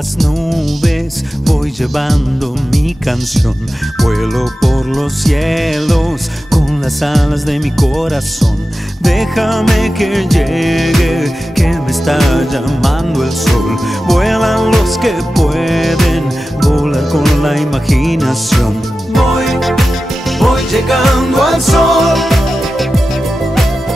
nubes voy llevando mi canción. Vuelo por los cielos con las alas de mi corazón. Déjame que llegue, que me está llamando el sol. Vuelan los que pueden volar con la imaginación.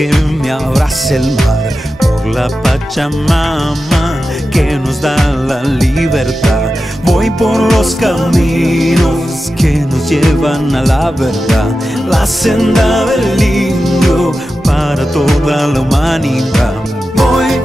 Que me abrace el mar. Por la Pachamama que nos da la libertad. Voy por los caminos que nos llevan a la verdad. La senda del indio para toda la humanidad. Voy,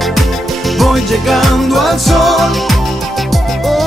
voy llegando al sol. Oh,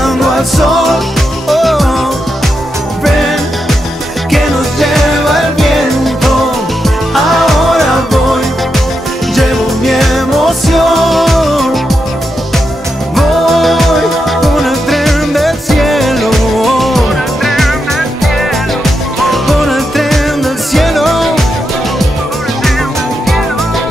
mirando al sol.